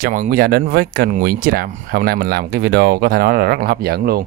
Chào mừng quý gia đến với kênh Nguyễn Chí Đạm. Hôm nay mình làm một cái video có thể nói là rất là hấp dẫn luôn.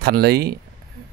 Thanh lý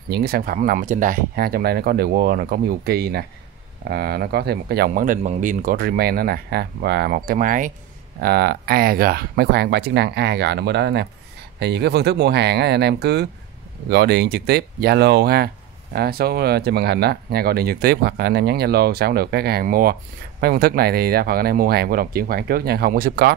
những cái sản phẩm nằm ở trên đây ha. Trong đây nó có Dewo, nó có Milwaukee nè à, Nó có thêm một cái dòng bắn đinh bằng pin của Riemann nữa nè ha. Và một cái máy à, AG, máy khoan ba chức năng AG nó mới đó anh em. Thì cái phương thức mua hàng á, anh em cứ gọi điện trực tiếp Zalo ha. À, số ờ, trên màn hình đó nha gọi điện trực tiếp hoặc là anh em nhắn Zalo sao cũng được các hàng mua. Mấy phương thức này thì đa phần anh em mua hàng vô đồng chuyển khoản trước nha không có ship code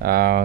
à,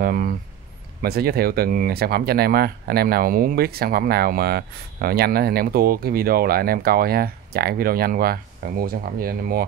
mình sẽ giới thiệu từng sản phẩm cho anh em ha. Anh em nào mà muốn biết sản phẩm nào mà uh, nhanh đó, thì anh em tua cái video lại anh em coi ha. Chạy video nhanh qua rồi mua sản phẩm gì anh em mua.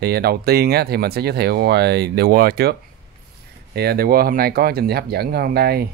Thì đầu tiên á, thì mình sẽ giới thiệu về Dewar trước. Thì ờ, Dewar hôm nay có trình gì hấp dẫn không đây?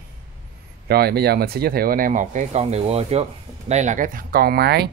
Rồi bây giờ mình sẽ giới thiệu anh em một cái con Dewar trước. Đây là cái con máy.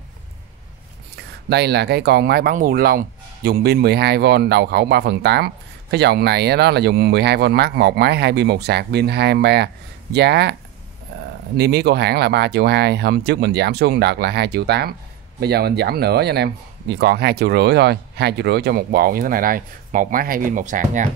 Đây là cái con máy bắn bu lông dùng pin 12V đầu khẩu 3 phần 8 cái dòng này đó là dùng 12V max một máy hai pin một sạc pin 23 giá uh, niêm yết của hãng là 3 triệu 2 hôm trước mình giảm xuống đợt là 2 triệu 8 bây giờ mình giảm nữa nha anh em. Thì còn 2 triệu rưỡi thôi. 2 triệu rưỡi cho một bộ như thế này đây. Một máy hai pin một sạc nha.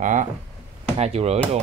Đó. 2 triệu rưỡi luôn.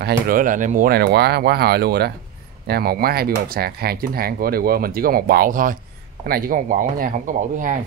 2 triệu rưỡi là nên mua này là quá quá hời luôn rồi đó. Nha một máy hai pin một sạc. Hàng chính hãng của Dewar mình chỉ có một bộ thôi. Cái này chỉ có một bộ thôi nha không có bộ thứ hai.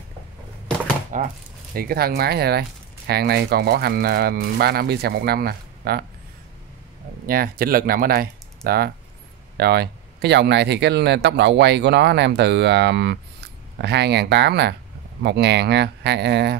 Đó. Thì cái thân máy này đây hàng này còn bảo hành à, 3 năm pin sạc một năm nè. Đó. Nha chỉnh lực nằm ở đây. Đó. Rồi cái dòng này thì cái tốc độ quay của nó anh em từ à, um, 2008 nè 1000 ha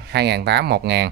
2008 1000 à,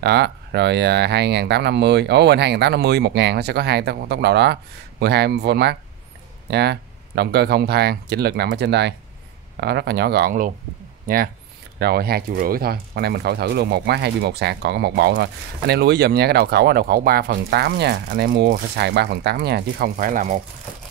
đó rồi 2850 ố bên 2850 1000 nó sẽ có hai tốc, tốc độ đó 12V max nha động cơ không than chỉnh lực nằm ở trên đây. Đó rất là nhỏ gọn luôn. Nha rồi hai triệu rưỡi thôi. Hôm nay mình khỏi thử luôn một máy hai pin một sạc còn có một bộ thôi. Anh em lưu ý dùm nha cái đầu khẩu là đầu khẩu 3 phần 8 nha. Anh em mua phải xài 3 phần 8 nha chứ không phải là một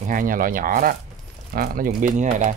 hai nha loại nhỏ đó. đó nó dùng pin như thế này đây.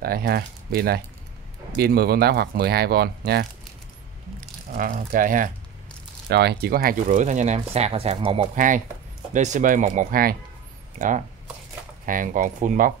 Đây ha pin này. Pin 10 v 8 hoặc 12V nha. Đó, ok ha. Rồi chỉ có hai triệu rưỡi thôi nha anh em. Sạc là sạc 112 DCB 112 đó hàng còn full box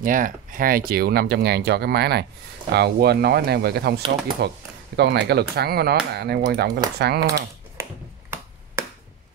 nha 2 triệu 500 ngàn cho cái máy này. À, quên nói anh em về cái thông số kỹ thuật. Cái con này cái lực xoắn của nó là anh em quan trọng cái lực xoắn đúng không?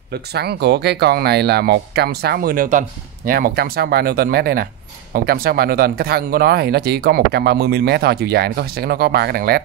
Lực xoắn của cái con này là 160 Newton nha 163 Newton mét đây nè. 163 Newton. Cái thân của nó thì nó chỉ có 130 mm thôi chiều dài nó có nó có ba cái đèn led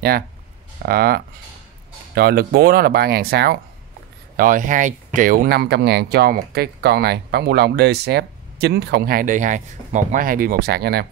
nha. À. rồi lực búa nó là 3.600 rồi 2 triệu 500 ngàn cho một cái con này bán bu lông DCF 902D2 một máy 2 pin một sạc nha anh em.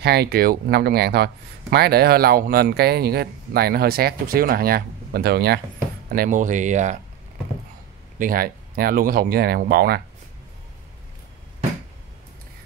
2 triệu 500 ngàn thôi. Máy để hơi lâu nên cái những cái này nó hơi xét chút xíu nè nha. Bình thường nha. Anh em mua thì uh, liên hệ nha. Luôn cái thùng như này nè một bộ nè.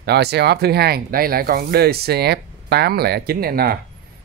Rồi xe ốp thứ hai. Đây là con DCF 809N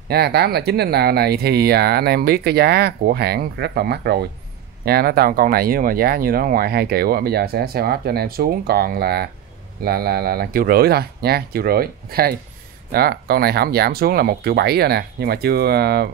nha 809N này thì uh, anh em biết cái giá của hãng rất là mắc rồi. Nha nó tao con này nhưng mà giá như nó ngoài 2 triệu bây giờ sẽ sale ốp cho anh em xuống còn là là là là, là triệu rưỡi thôi nha triệu rưỡi ok. Đó con này hỏng giảm xuống là một triệu bảy rồi nè nhưng mà chưa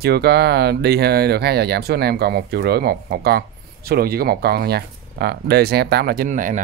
chưa có đi được hay giờ giảm xuống anh em còn một triệu rưỡi một một con. Số lượng chỉ có một con thôi nha. Đó, tám 8 là 9 n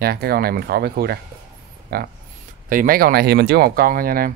nha cái con này mình khỏi phải khui ra. Đó thì mấy con này thì mình chỉ có một con thôi nha anh em.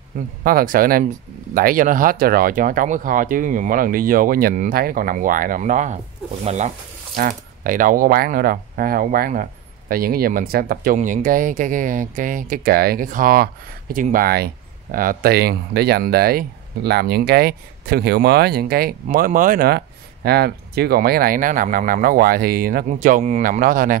Ừ, nó thật sự anh em đẩy cho nó hết cho rồi cho nó trống cái kho chứ mỗi lần đi vô có nhìn thấy nó còn nằm hoài nằm đó bực mình lắm. Ha tại đâu có bán nữa đâu ha không có bán nữa. Tại những cái gì mình sẽ tập trung những cái cái cái cái cái kệ cái kho cái trưng bày à, tiền để dành để làm những cái thương hiệu mới những cái mới mới nữa. Ha chứ còn mấy cái này nó nằm nằm nằm đó hoài thì nó cũng chôn nằm đó thôi nè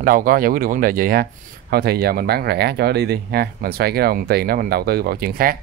đâu có giải quyết được vấn đề gì ha. Thôi thì giờ mình bán rẻ cho nó đi đi ha mình xoay cái đồng tiền đó mình đầu tư vào chuyện khác.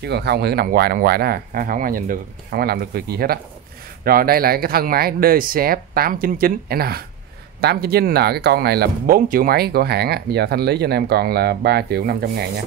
Chứ còn không thì nó nằm hoài nằm hoài đó à. ha không ai nhìn được không ai làm được việc gì hết á. Rồi đây là cái thân máy DCF 899N 899N cái con này là 4 triệu mấy của hãng á. Bây giờ thanh lý cho anh em còn là 3 triệu 500 ngàn nha.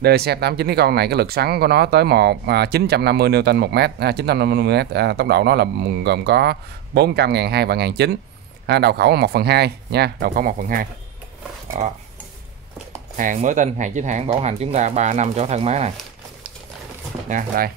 DC89 cái con này cái lực xoắn của nó tới một à, 950 Newton 1 mét à, 950 mét à, tốc độ nó là gồm có 400 ngàn 2 và ngàn 9 à, đầu khẩu là 1 phần 2 nha đầu khẩu 1 phần 2 Đó. hàng mới tinh hàng chính hãng bảo hành chúng ta 3 năm cho thân máy này. Nha đây.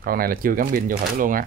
Con này là chưa gắn pin vô thử luôn á.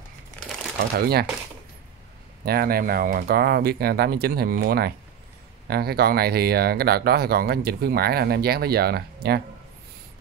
Khỏi thử nha nha anh em nào mà có biết à, 89 thì mua này. À, cái con này thì à, cái đợt đó thì còn có chương trình khuyến mãi là anh em dán tới giờ nè nha.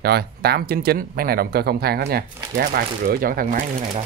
Rồi 899 mấy này động cơ không than hết nha. Giá ba triệu rưỡi cho cái thân máy như thế này thôi.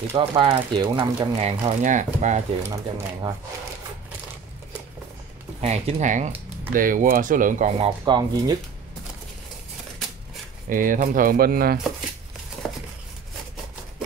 Chỉ có 3 triệu 500 ngàn thôi nha 3 triệu 500 ngàn thôi. Hàng chính hãng đều qua số lượng còn một con duy nhất. Thì thông thường bên à,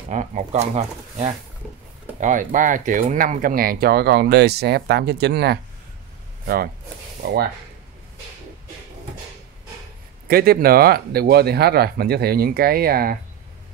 đó, một con thôi nha rồi 3 triệu 500 ngàn cho cái con DCF 899 nè. rồi, bỏ qua. Kế tiếp nữa để quên thì hết rồi. Mình giới thiệu những cái à,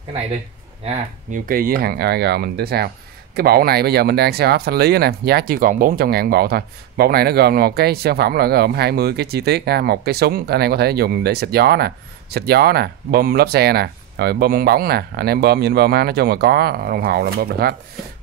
cái này đi. Nha, Milky với hàng AG mình tới sao cái bộ này bây giờ mình đang sale up thanh lý nè. Giá chỉ còn 400 ngàn bộ thôi. Bộ này nó gồm một cái sản phẩm là gồm 20 cái chi tiết, ha. một cái súng. Cái này có thể dùng để xịt gió nè. Xịt gió nè, bơm lớp xe nè rồi bơm bong bóng nè. Anh em bơm nhìn bơm ha nói chung là có đồng hồ là bơm được hết.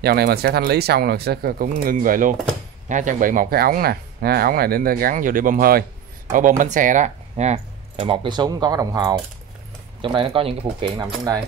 Dòng này mình sẽ thanh lý xong rồi sẽ cũng ngưng về luôn. Nha trang bị một cái ống nè. Nha, ống này để gắn vô để bơm hơi. Ở bơm bánh xe đó nha. Rồi một cái súng có đồng hồ. Trong đây nó có những cái phụ kiện nằm trong đây.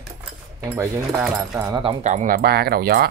Trang bị cho chúng ta là nó tổng cộng là ba cái đầu gió.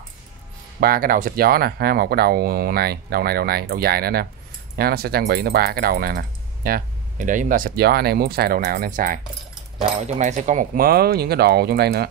Ba cái đầu xịt gió nè ha một cái đầu này đầu này đầu này đầu dài nữa nè nha nó sẽ trang bị nó ba cái đầu này nè nha. Thì để chúng ta xịt gió anh em muốn xài đầu nào anh em xài rồi trong đây sẽ có một mớ những cái đồ trong đây nữa.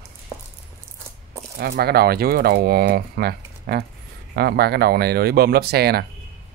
Ba cái đầu này chú đầu nè ba cái đầu này rồi đi bơm lớp xe nè.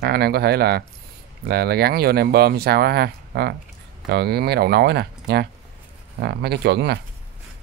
Đó, anh em có thể là là, là gắn vô anh em bơm như sao đó ha. Đó. rồi mấy đầu nối nè nha. Đó, mấy cái chuẩn nè.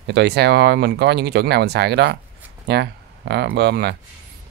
Thì tùy sao thôi mình có những cái chuẩn nào mình xài cái đó nha. Đó, bơm nè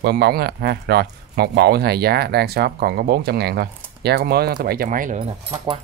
bơm bóng đó, ha. Rồi một bộ này giá đang shop còn có 400 ngàn thôi. Giá có mới nó tới 700 mấy nữa nè mắc quá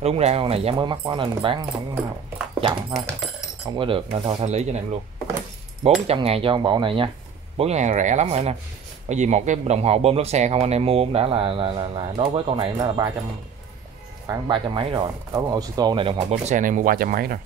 đúng ra con này giá mới mắc quá nên bán không chậm ha. Không có được nên thôi thanh lý cho anh em luôn. 400 ngàn cho bộ này nha. 400 ngàn rẻ lắm rồi nè. Bởi vì một cái đồng hồ bơm lốp xe không anh em mua cũng đã là là, là, là đối với con này nó là 300 khoảng 300 mấy rồi. Đối với Osito này đồng hồ bơm xe này mua 300 mấy rồi.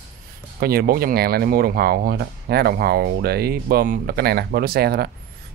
Có như 400 ngàn là anh em mua đồng hồ thôi đó. Nhá đồng hồ để bơm cái này nè bơm lốp xe thôi đó.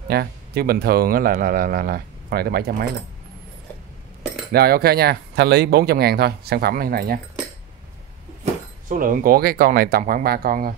Nha chứ bình thường là là là là, là con này tới 700 mấy rồi rồi ok nha. Thanh lý 400 ngàn thôi. Sản phẩm này này nha. Số lượng của cái con này tầm khoảng 3 con thôi.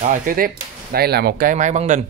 Rồi kế tiếp. Đây là một cái máy bắn đinh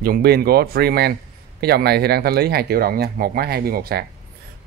dùng pin của Freeman. Cái dòng này thì đang thanh lý 2 triệu đồng nha. Một máy hai pin một sạc.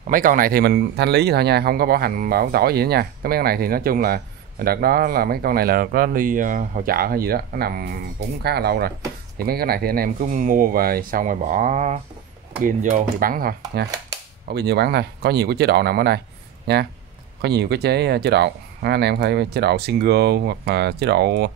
Mấy con này thì mình thanh lý thôi nha không có bảo hành bảo tỏi gì nữa nha. Cái mấy con này thì nói chung là đợt đó là mấy con này là có đi uh, hội chợ hay gì đó nó nằm cũng khá là lâu rồi. Thì mấy cái này thì anh em cứ mua về xong rồi bỏ pin vô thì bắn thôi nha. Bỏ pin vô bắn thôi. Có nhiều cái chế độ nằm ở đây nha. Có nhiều cái chế ờ, chế độ. Anh em thấy chế độ single hoặc là chế độ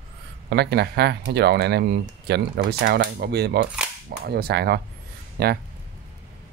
connect như nè ha cái chế độ này anh em chỉnh. Rồi phía sau đây bỏ pin bỏ bỏ vô xài thôi nha.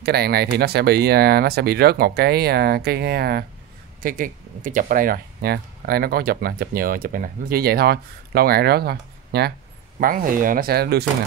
Cái đèn này thì nó sẽ bị ờ, nó sẽ bị rớt một cái ờ, cái cái cái cái, cái chụp ở đây rồi nha. Ở đây nó có chụp nè chụp nhựa chụp này nè. Nó chỉ vậy thôi lâu ngày rớt thôi nha. Bắn thì nó sẽ đưa xuống nè.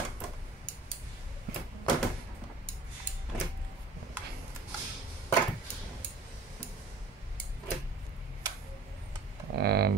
À,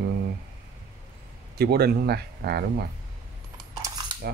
chưa bổ đinh không nè à đúng rồi. Đó.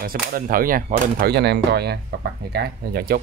Rồi sẽ bỏ đinh thử nha. Bỏ đinh thử cho anh em coi nha. Bật bật thì cái giờ chút.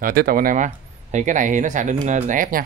Rồi tiếp tục anh em á thì cái này thì nó xài đinh, ờ, đinh ép nha.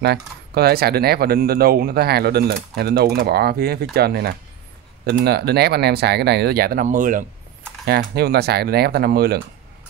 Đây có thể xài đinh ép và đinh đinh đu nó tới hai loại đinh lần này đinh đu nó bỏ phía phía trên này nè. Đinh ờ, đinh ép anh em xài cái này nó dài tới 50 lần nha nếu chúng ta xài đinh ép tới 50 lần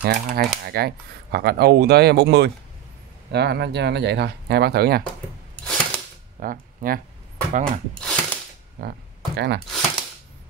nha hay xài cái. Hoặc là u tới 40 đó nó nó vậy thôi. Nha bắn thử nha đó nha. Bắn nè. Đó, cái nè.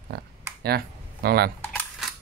Đó, nha. Ngon lành.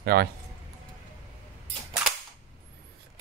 Rồi.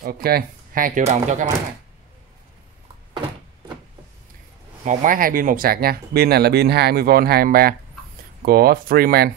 Ok 2 triệu đồng cho cái máy này. Một máy hai pin một sạc nha. Pin này là pin 20V 2A của Freeman.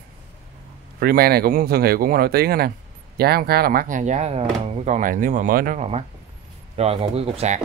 Freeman này cũng thương hiệu cũng có nổi tiếng đó nè. Giá cũng khá là mắc nha. Giá ờ, cái con này nếu mà mới rất là mắc. Rồi một cái cục sạc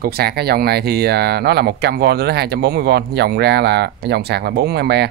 cục sạc cái dòng này thì à, nó là 100V đến 240V dòng ra là cái dòng sạc là 4A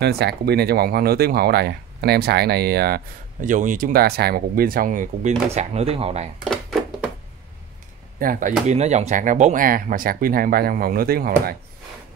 nên sạc cục pin này trong vòng khoảng nửa tiếng hồ đầy. Anh em xài này à, ví dụ như chúng ta xài một cục pin xong thì cục pin đi sạc nửa tiếng hồ đầy. Nha tại vì pin nó dòng sạc ra 4A mà sạc pin 23 trong vòng nửa tiếng hồ đầy.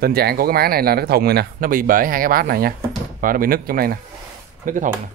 Tình trạng của cái máy này là cái thùng này nè nó bị bể hai cái bát này nha. Và nó bị nứt trong đây nè nứt cái thùng nè.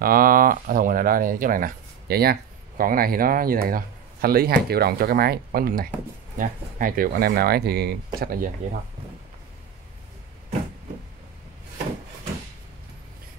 Đó ở thùng này là đây chỗ này nè. Vậy nha. Còn cái này thì nó như thế thôi. Thanh lý 2 triệu đồng cho cái máy bắn đinh này nha 2 triệu. Anh em nào ấy thì sách là về vậy thôi.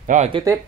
Rồi kế tiếp.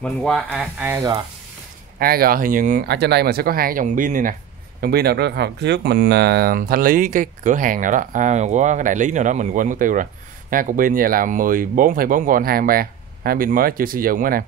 Mình qua A, AG AG thì những ở trên đây mình sẽ có hai cái dòng pin này nè. Dòng pin nào đó hồi trước mình à, thanh lý cái cửa hàng nào đó. À, của cái đại lý nào đó mình quên mất tiêu rồi. Ha cục pin vậy là 14,4V 23 hai pin mới chưa sử dụng anh em.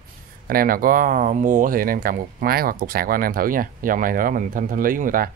Anh em nào có mua thì anh em cầm cục máy hoặc cục sạc qua anh em thử nha. Dòng này nữa mình thanh thanh lý của người ta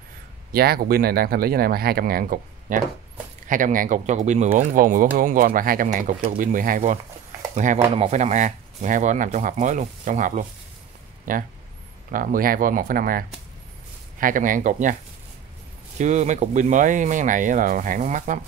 giá cục pin này đang thanh lý cho em là 200 ngàn cục nha. 200 ngàn cục cho cục pin 14V 14,4V và 200 ngàn cục cho cục pin 12V 12V là 1,5A 12V nằm trong hộp mới luôn trong hộp luôn nha. Đó 12V 1,5A 200 ngàn cục nha. Chứ mấy cục pin mới mấy này là hãng nó mắc lắm.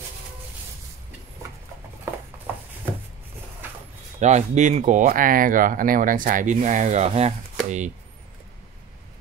Rồi pin của AG anh em đang xài pin AG ha thì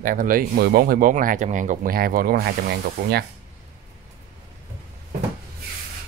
đang thanh lý 14,4 là 200 ngàn cục 12V cũng là 200 ngàn cục luôn nha.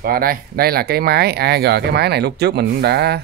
Và đây đây là cái máy AG cái máy này lúc trước mình cũng đã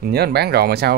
mình nhớ mình bán rồi mà sao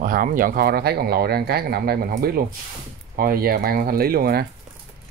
hỏng dọn kho ra thấy còn lòi ra cái cái nằm đây mình không biết luôn. Thôi giờ mang thanh lý luôn rồi nè.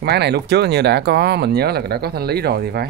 Cái máy này lúc trước như đã có mình nhớ là đã có thanh lý rồi thì phải.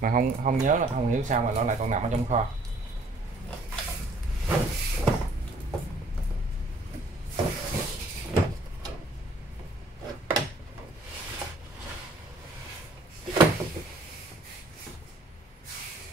Mà không không nhớ là không hiểu sao mà nó lại còn nằm ở trong kho.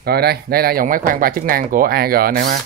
Rồi đây đây là dòng máy khoan ba chức năng của AG này ha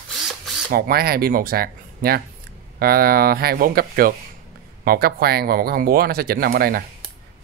một máy hai pin một sạc nha. À, hai bốn cấp trượt. Một cấp khoan và một cái con búa nó sẽ chỉnh nằm ở đây nè.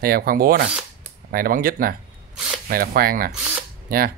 Đây là khoan búa nè. Này nó bắn dít nè. Này là khoan nè nha.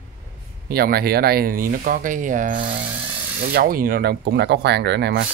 Cái dòng này thì ở đây thì nó có cái uh, dấu dấu gì cũng đã có khoan rồi này mà.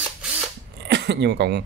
Nhưng mà còn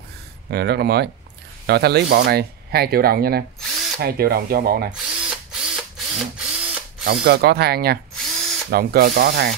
ờ, rất là mới. Rồi thanh lý bộ này 2 triệu đồng nha em 2 triệu đồng cho bộ này. Động cơ có than nha động cơ có than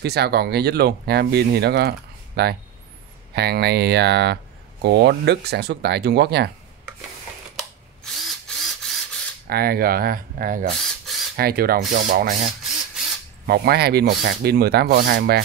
phía sau còn cái dít luôn. Nha pin thì nó có. Đây. Hàng này à, của Đức sản xuất tại Trung Quốc nha. AG ha AG 2 triệu đồng cho bộ này ha. Một máy hai pin một sạc pin 18V 23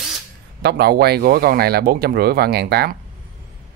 tốc độ quay của con này là 450 và 1008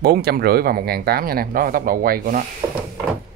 450 và 1008 nha em. Đó là tốc độ quay của nó.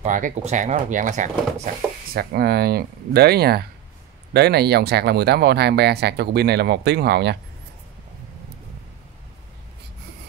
Và cái cục sạc nó là dạng là sạc sạc, sạc à, đế nha đế này dòng sạc là 18V 23 sạc cho cục pin này là một tiếng hồ nha.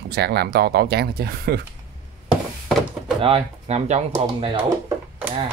Cục sạc làm to tổ chán thôi chứ. Rồi nằm trong thùng đầy đủ. Nha.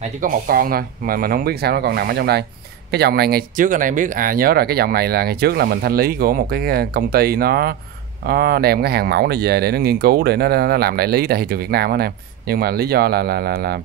Này chỉ có một con thôi mà mình không biết sao nó còn nằm ở trong đây. Cái dòng này ngày trước anh em biết à nhớ rồi cái dòng này là ngày trước là mình thanh lý của một cái ờ, công ty nó, nó đem cái hàng mẫu này về để nó nghiên cứu để nó, nó làm đại lý tại thị trường Việt Nam đó anh em. Nhưng mà lý do là là là, là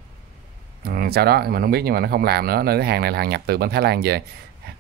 ừ, sau đó mình không biết nhưng mà nó không làm nữa nên cái hàng này là hàng nhập từ bên Thái Lan về.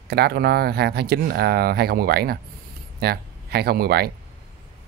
Cái date của nó tháng 9 à, 2017 nè. Nha 2017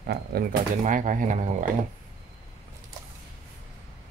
đó, mình coi trên máy phải hai năm 2017 không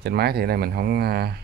trên máy thì đây mình không à,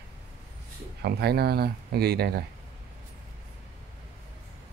không thấy nó, nó, nó ghi đây rồi.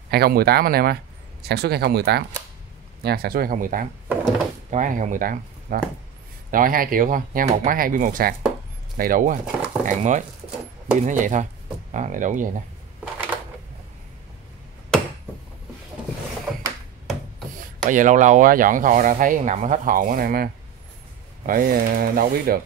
2018 anh em á sản xuất 2018 nha sản xuất 2018 cái máy 2018 đó. Rồi 2 triệu thôi nha một máy hai pin một sạc. Đầy đủ à. hàng mới pin nó vậy thôi. Đó đầy đủ vậy nè. Bởi giờ lâu lâu á, dọn kho ra thấy nằm hết hồn á em phải ờ, đâu biết được.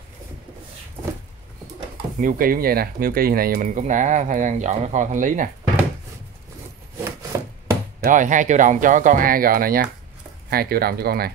Milky cũng vậy nè. Milky này mình cũng đã thời gian dọn cái kho thanh lý nè. Rồi 2 triệu đồng cho con AG này nha. 2 triệu đồng cho con này.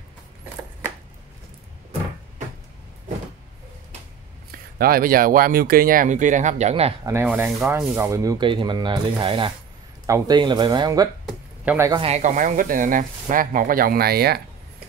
Rồi bây giờ qua Milky nha. Milky đang hấp dẫn nè. Anh em mà đang có nhu cầu về Milky thì mình à, liên hệ nè. Đầu tiên là về máy ống vít. Trong đây có hai con máy ống vít này nè anh em. Một cái dòng này á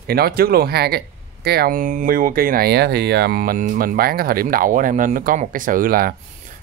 thì nói trước luôn hai cái cái ông Milwaukee này á, thì à, mình mình bán cái thời điểm đầu anh em nên nó có một cái sự là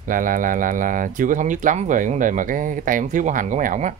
là là là là, là chưa có thống nhất lắm về vấn đề mà cái, cái tay thiếu bảo hành của mấy ổng á.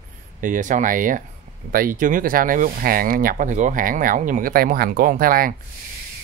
Thì à, sau này á tại vì chưa nhất là sao nay hàng nhập thì của hãng mấy ổng nhưng mà cái tay bảo hành của ông Thái Lan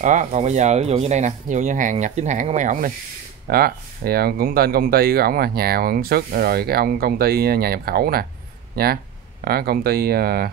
đó, còn bây giờ ví dụ như đây nè, ví dụ như hàng nhập chính hãng của mấy ổng đi. Đó, thì ờ, cũng tên công ty của ổng là nhà sản xuất, rồi cái ông công ty nhà nhập khẩu nè, nha. Đó, công ty ờ,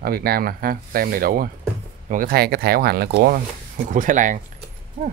ở Việt Nam nè, ha, tem đầy đủ nhưng mà cái thang cái thẻ hành là của của Thái Lan.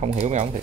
Không hiểu mấy ổng thiệt.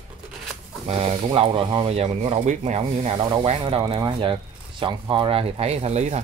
Mà cũng lâu rồi thôi, bây giờ mình có đâu biết mấy ổng như thế nào, đâu đâu bán nữa đâu anh em á giờ chọn kho ra thì thấy thanh lý thôi.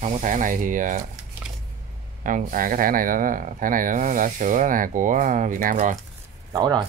Không có thẻ này thì ờ, không à cái thẻ này nó thẻ này nó đã sửa là của Việt Nam rồi. Đổi rồi.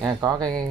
Nha có cái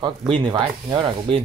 có pin thì phải nhớ rồi cục pin.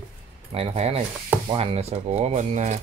Này là thẻ này bảo hành là của bên à,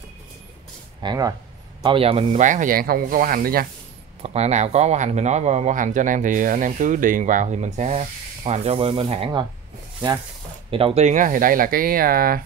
hãng rồi. Thôi bây giờ mình bán theo dạng không có bảo hành đi nha. Hoặc là nào có bảo hành mình nói bảo hành cho anh em thì anh em cứ điền vào thì mình sẽ bảo hành cho bên bên hãng thôi. Nha. Thì đầu tiên á, thì đây là cái à,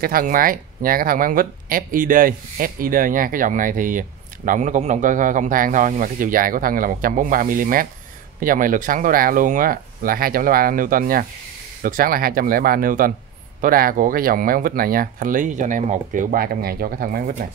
cái thân máy. Nha cái thân máy vít FID FID nha. Cái dòng này thì động nó cũng động cơ không than thôi, nhưng mà cái chiều dài của thân là 143 mm. Cái dòng này lực xoắn tối đa luôn á, là 203 Newton nha. Lực xoắn là 203 Newton. Tối đa của cái dòng máy ống vít này nha, thanh lý cho anh em 1 triệu 300 ngàn cho cái thân máy ống vít này.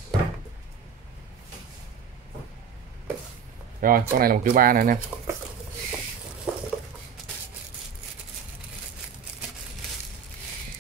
Rồi, con này là 1 triệu 3 nè anh em.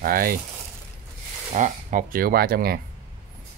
Đây. Đó 1 triệu ba trăm ngàn.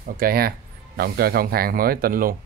Ok ha động cơ không than mới tinh luôn.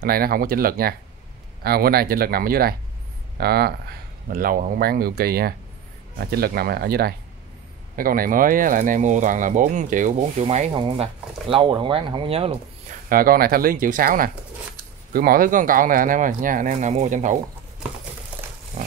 Cái này nó không có chỉnh lực nha. À bữa nay chỉnh lực nằm ở dưới đây. Đó mình lâu không bán Milky ha à, chỉnh lực nằm ở dưới đây. Cái con này mới là anh em mua toàn là 4 triệu 4 triệu mấy không không ta? Lâu rồi không bán không có nhớ luôn. Rồi con này thanh lý triệu sáu nè. Cứ mọi thứ có con con nè anh em ơi nha anh em nào mua tranh thủ. Đó.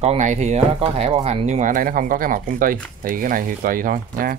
con này thì nó có thẻ bảo hành nhưng mà ở đây nó không có cái mọc công ty thì cái này thì tùy thôi nha.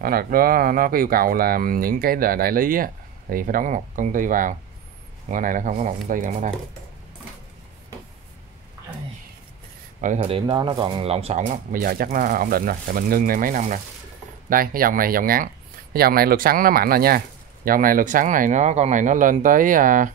Đó là đó nó có yêu cầu là những cái đại lý á, thì phải đóng một công ty vào. Con này nó không có một công ty nào mới đây ở cái thời điểm đó nó còn lộn xộn lắm. Bây giờ chắc nó ổn định rồi. Tại mình ngưng này mấy năm rồi. Đây cái dòng này dòng ngắn. Cái dòng này lực sắn nó mạnh rồi nha. Dòng này lực sắn này nó con này nó lên tới à,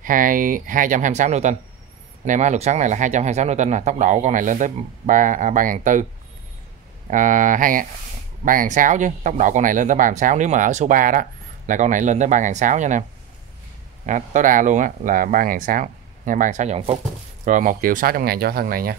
hai hai trăm hai mươi sáu Newton. Anh em á lực sắn này là 226 Newton là tốc độ con này lên tới 3 à, 3400 à, 2 3600 chứ. Tốc độ con này lên tới 36 nếu mà ở số 3 đó là con này lên tới 3.600 nha anh em. Đó, tối đa luôn á là 3.600 nha 36 vòng phút rồi 1 triệu 600 ngàn cho thân này nha.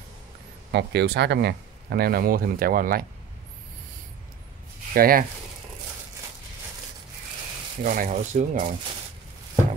1 triệu 600 ngàn. Anh em nào mua thì mình chạy qua mình lấy. Ok ha. Cái con này hỏi sướng rồi.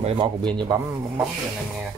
Bây bỏ cục pin vô bấm bấm bấm cho anh em nghe.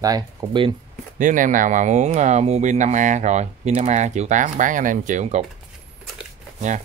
Đây cục pin. Nếu anh em nào mà muốn uh, mua pin 5A rồi pin 5A triệu 8 bán anh em triệu cục. Nha.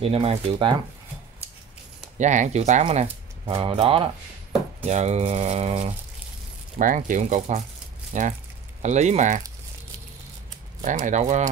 Pin 5A triệu 8 giá hãng triệu 8 nè. Ờ, đó đó. Giờ ờ, bán triệu cục thôi nha. Thanh lý mà. Bán này đâu có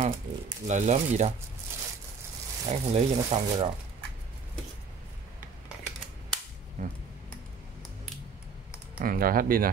lời lớn gì đâu. Bán thanh lý cho nó xong rồi rồi. Ừ, ừ rồi hết pin rồi.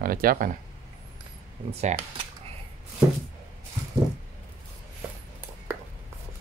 Rồi nó chớp rồi nè. Sạc.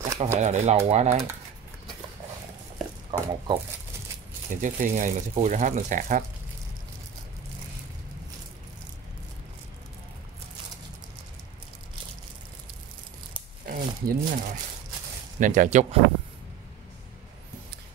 Chắc có thể là để lâu quá đấy còn một cục. Thì trước khi này mình sẽ khui ra hết, mình sạc hết. Ừ, dính rồi nên chờ chút.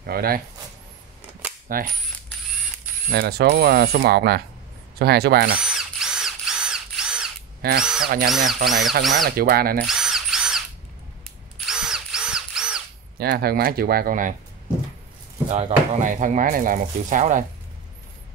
Rồi đây. Đây. Đây là số ờ, số 1 nè. Số 2 số 3 nè. Ha, rất là nhanh nha. Con này cái thân máy là triệu ba này nè. Nha, thân máy triệu ba con này rồi còn con này thân máy này là một triệu sáu đây.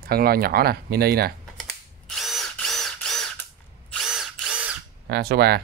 Thân lo nhỏ nè mini nè. Ha, số 3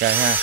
ok ha.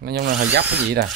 Nó giống là hơi gấp cái gì rồi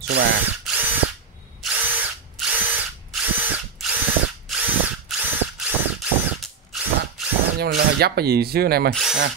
số 3 đó, dấp cái gì xíu anh em ơi. Ha.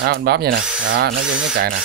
Đó anh bóp như nè. Đó nó giống cái cài nè.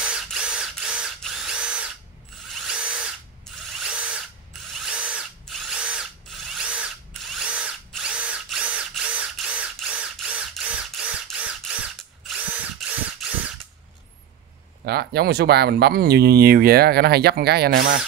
Đó giống như số 3 mình bấm nhiều nhiều nhiều vậy đó nó hay dấp một cái anh em ha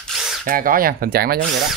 ha có nha tình trạng nó giống vậy đó.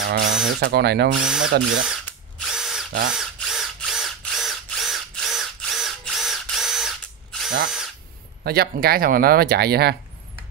À, hiểu sao con này nó mới tin vậy đó. Đó. Đó. Nó dấp một cái xong rồi nó mới chạy vậy ha.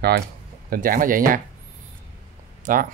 Rồi, tình trạng nó vậy nha. Đó.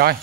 Rồi.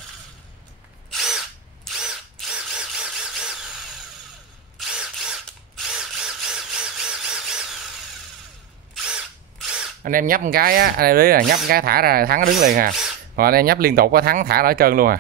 Anh em nhấp một cái á anh em biết là nhấp một cái thả ra thắng đứng liền à. Và anh em nhấp liên tục có thắng thả nó trơn luôn à.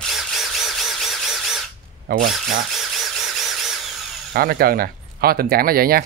Đâu quên đó. Đó nó trơn nè. Thôi tình trạng nó vậy nha.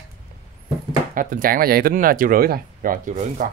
Đó, tình trạng nó vậy tính ờ, uh, chiều rưỡi thôi. Rồi chiều rưỡi con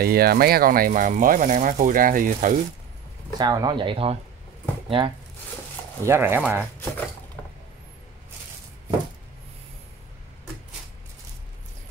thì à, mấy cái con này mà mới bên em nó khui ra thì thử sao nó vậy thôi nha. Giá rẻ mà.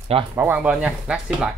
Rồi bỏ qua bên nha. Lát ship lại.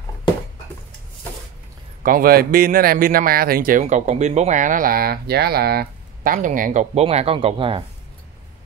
Còn về pin đó em pin 5A thì 1 triệu cục còn pin 4A đó là giá là 800 ngàn cục. 4A có một cục thôi à,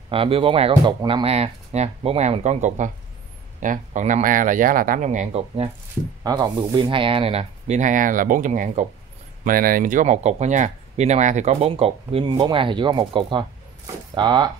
à pin 4A có một cục 5A nha. 4A mình có một cục thôi nha. Còn 5A là giá là 800 ngàn cục nha. Đó còn cục pin 2A này nè. Pin 2A là 400 ngàn cục. Mà này, này mình chỉ có một cục thôi nha. Pin 5A thì có 4 cục pin 4A thì chỉ có một cục thôi. Đó.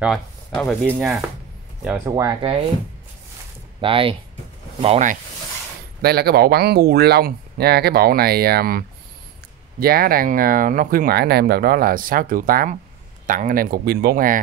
Rồi đó về pin nha. Giờ sẽ qua cái đây bộ này. Đây là cái bộ bắn bu lông nha. Cái bộ này um, giá đang uh, nó khuyến mãi anh em đợt đó là 6 triệu 8 tặng anh em cục pin 4A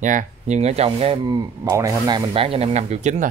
nha nhưng ở trong cái bộ này hôm nay mình bán cho anh em 5 triệu chín thôi.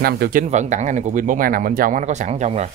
5 triệu chín vẫn tặng anh em cục pin 4A nằm bên trong đó, nó có sẵn trong rồi.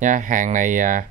Nha hàng này à,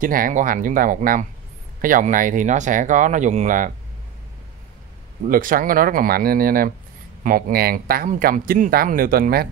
chính hãng bảo hành chúng ta một năm. Cái dòng này thì nó sẽ có nó dùng là lực xoắn của nó rất là mạnh nha anh em. 1898 Newton mét.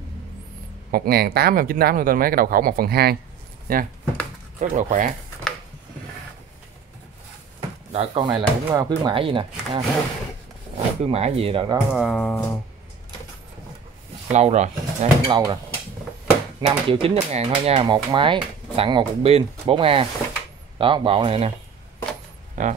1898 Nm cái đầu khẩu 1 phần 2 nha rất là khỏe. Đợi con này là cũng à, khuyến mãi gì nè. Ha cứ mãi gì đợt đó uh, lâu rồi nha, cũng lâu rồi. 5 triệu 900 ngàn thôi nha một máy tặng một cục pin 4A đó bộ này nè. Đó.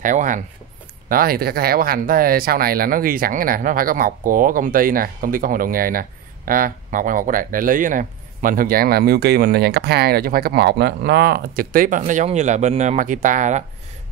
Thẻ bảo hành. Đó thì cái thẻ bảo hành tới sau này là nó ghi sẵn nè nó phải có mọc của công ty nè công ty có hội đồng nghề nè. À, một là một của đại, đại lý anh em mình thực dạng là Milky mình là dạng cấp 2 rồi chứ không phải cấp 1 nữa. Nó trực tiếp đó, nó giống như là bên ờ, Makita đó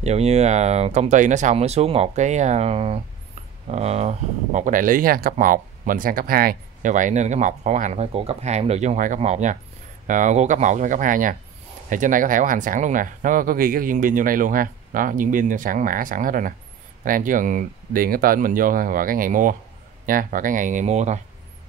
ví dụ như công ty nó xong nó xuống một cái ờ, ờ, một cái đại lý ha cấp 1 mình sang cấp 2 như vậy nên cái mọc bảo hành phải của cấp 2 cũng được chứ không phải cấp 1 nha. Uh, của cấp 1 chứ không phải cấp 2 nha. Thì trên đây có thể bảo hành sẵn luôn nè. Nó có ghi cái viên pin vô đây luôn ha. Đó viên pin sẵn mã sẵn hết rồi nè. Anh em chỉ cần điền cái tên mình vô thôi và cái ngày mua nha và cái ngày ngày mua thôi.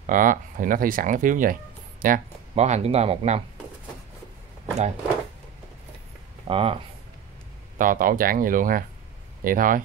Đó thì nó thi sẵn cái phiếu như vậy nha. Bảo hành chúng ta một năm. Đây. Đó to tổ chẳng gì luôn ha. Vậy thôi.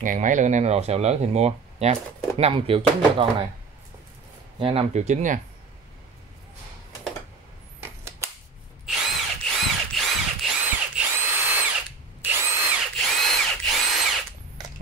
Ngàn mấy lnữa nên đồ sèo lớn thì mua. Nha 5 triệu chín cho con này. Nha 5 triệu chín nha.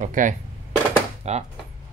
Ok. Đó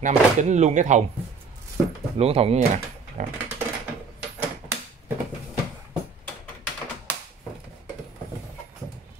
5 triệu chín luôn cái thùng. Luôn thùng như vậy nè. Đó.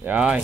rồi.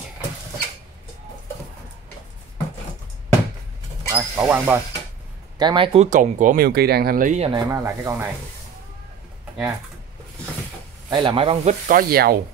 Bỏ qua bên. Cái máy cuối cùng của Milky đang thanh lý cho anh em là cái con này. Nha. Đây là máy bắn vít có dầu.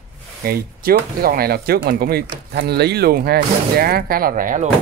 Ngày trước, cái con này là trước mình cũng đi thanh lý luôn ha, giá khá là rẻ luôn.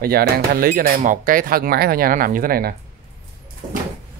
Bây giờ đang thanh lý cho anh em một cái thân máy thôi nha, nó nằm như thế này nè.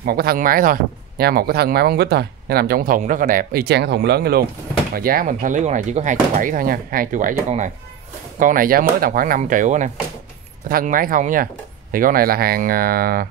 Một cái thân máy thôi. Nha, một cái thân máy bắn vít thôi. Nó nằm trong thùng rất là đẹp, y chang cái thùng lớn luôn. Mà giá mình thanh lý con này chỉ có hai triệu bảy thôi nha, hai triệu bảy cho con này. Con này giá mới tầm khoảng 5 triệu nè thân máy không nha? Thì con này là hàng à,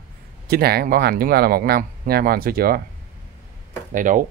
chính hãng bảo hành chúng ta là một năm nha bảo hành sửa chữa. Đầy đủ.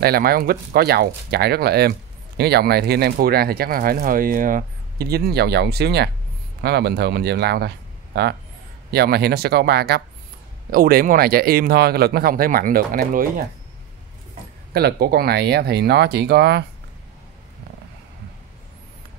Đây là máy ống vít có dầu chạy rất là êm. Những cái dòng này thì anh em khui ra thì chắc nó hơi nó hơi dính dính dầu dầu một xíu nha. Nó là bình thường mình về lao thôi. Đó. Dòng này thì nó sẽ có 3 cấp. Ưu điểm con này chạy im thôi cái lực nó không thể mạnh được anh em lưu ý nha. Cái lực của con này á, thì nó chỉ có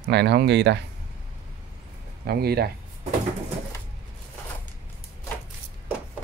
này nó không ghi ta nó không ghi đây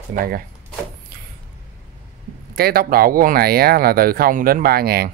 trên đây coi. Cái tốc độ của con này á, là từ 0 đến 3 ngàn.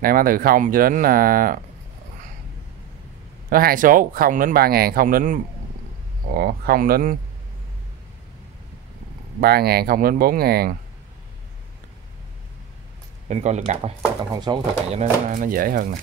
Đây mà từ 0 cho đến ờ, uh, nó hai số 0 đến 3 ngàn 0 đến Ủa, 0 đến 3 ngàn 0 đến 4 ngàn. Bên coi lực đập thôi trong thông số thật này cho nó nó dễ hơn nè.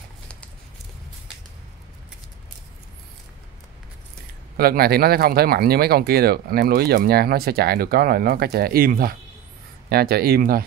Lực này thì nó sẽ không thể mạnh như mấy con kia được. Anh em lưu ý dùm nha nó sẽ chạy được có là nó cái chạy im thôi. Nha chạy im thôi.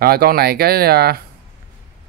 Rồi con này cái uh,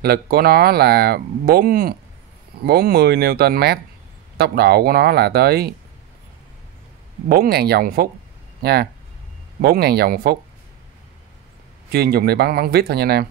lực của nó là 4 40 Newton mét tốc độ của nó là tới 4.000 vòng phút nha. 4.000 dòng một phút. Chuyên dùng để bắn bắn vít thôi nha anh em.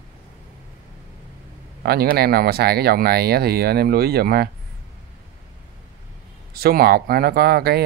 Đó những anh em nào mà xài cái dòng này thì anh em lưu ý dùm ha số 1 nó có cái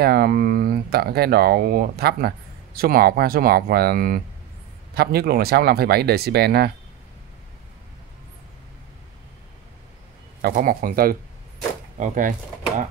cái độ thấp nè. Số 1 số 1 và thấp nhất luôn là 65,7 decibel ha. Đầu phóng 1 phần tư. Ok đó.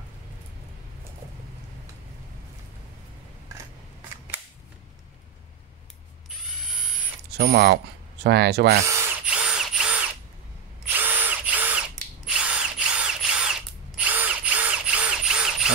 Số 1 số 2 số 3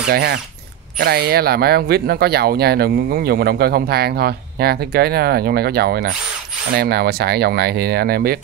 ok ha. Cái đây là máy bán vít nó có dầu nha đừng cũng dùng mà động cơ không than thôi. Nha thiết kế nó là trong này có dầu này nè. Anh em nào mà xài cái dòng này thì anh em biết.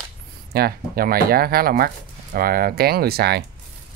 Nha dòng này giá khá là mắc và kén người xài.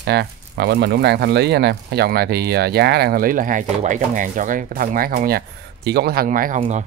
Nha mà bên mình cũng đang thanh lý anh em. Cái dòng này thì à, giá đang thanh lý là 2 triệu 700 ngàn cho cái, cái thân máy không nha. Chỉ có cái thân máy không thôi.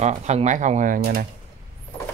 Đó, thân máy không nha em,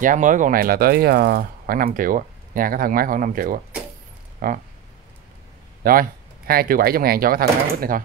giá mới con này là tới à, khoảng 5 triệu nha cái thân máy khoảng 5 triệu đó. Rồi 2 triệu 700 ngàn cho cái thân máy quýt này thôi.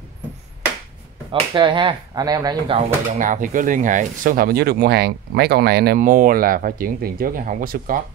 Ok ha anh em đã nhu cầu về dòng nào thì cứ liên hệ. Số điện thoại bên dưới được mua hàng. Mấy con này anh em mua là phải chuyển tiền trước không có support.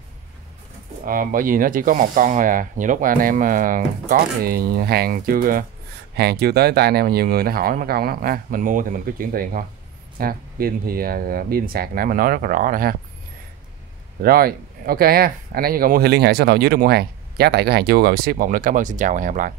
À, bởi vì nó chỉ có một con thôi à. Nhiều lúc anh em ờ, có thì hàng chưa hàng chưa tới tay anh em nhiều người nó hỏi mấy con lắm à, mình mua thì mình cứ chuyển tiền thôi. Ha pin thì ờ, pin sạc nãy mình nói rất là rõ rồi ha. Rồi ok ha. Anh em nhu cầu mua thì liên hệ số điện thoại dưới được mua hàng. Giá tại cửa hàng chưa rồi ship một nữa. Cảm ơn xin chào và hẹn gặp lại.